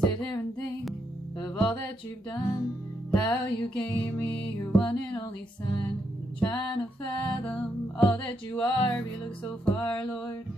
sit here and think of all that you've done, how you gave me your one and only son. I'm trying to fathom all that you are. You look so far, Lord,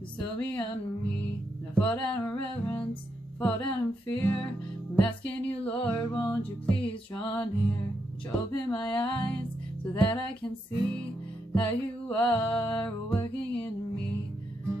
you're so beyond me. And I fall down in reverence, fall down in fear. I'm asking you, Lord, won't you please draw near? Would you open my eyes so that I can see how you are working in me?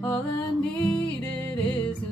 All I needed is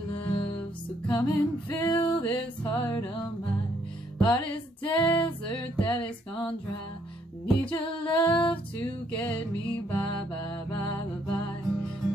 come and fill this heart of mine. Heart is a desert that is gone dry. Need your love to get me by, by, by, by, by.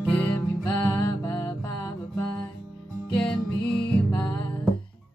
Get me by, by, by, by, by. Get me by,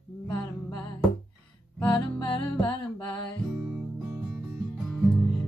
by, by, by, by, by, by.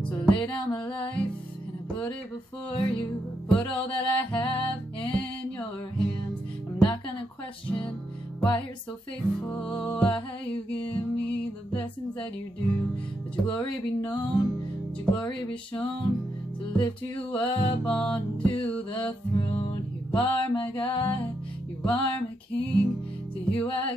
So lay down my life and I put it before you. Put all that I have in your hands. I'm not gonna question why you're so faithful, why you give me the blessings that you do. Let your glory be known, let your glory be shown, to lift you up onto the throne. You are my God, you are my King. To you I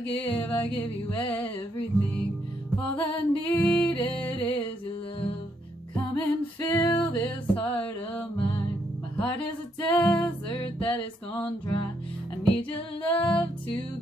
give, I give you everything. All I needed is your love. Come and fill this heart of mine. My heart is a desert that is gone dry. I need your love to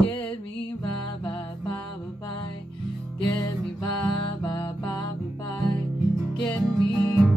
Get me by, by, by, by, by. Get me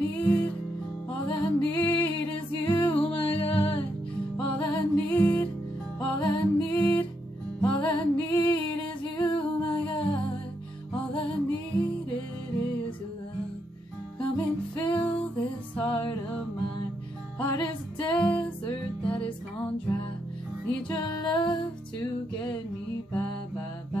Come and fill this heart of mine. Heart is a desert that is gone dry. Need your love to get me by, by, by.